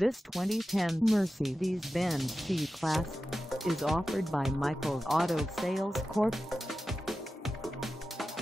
This 2010 Mercedes-Benz C-Class is offered by Michael's Auto Sales Corp.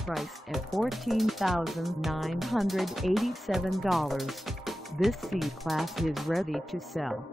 Price at $14,987. This C-Class is ready to sell.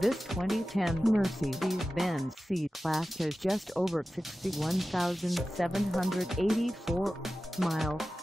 This 2010 Mercedes-Benz C-Class has just over 61,784 miles.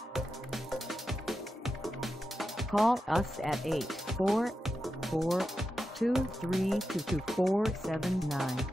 Call us at 844-232-2479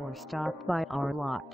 or stop by our lot.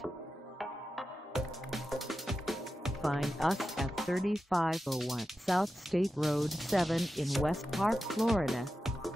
Find us at 3501 South State Road 7 in West Park, Florida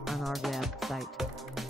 on our website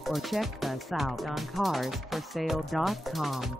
or check us out on carsforsale.com.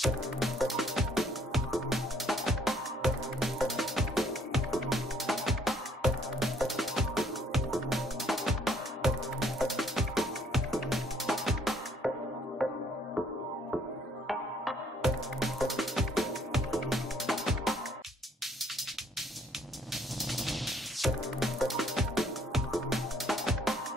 Thank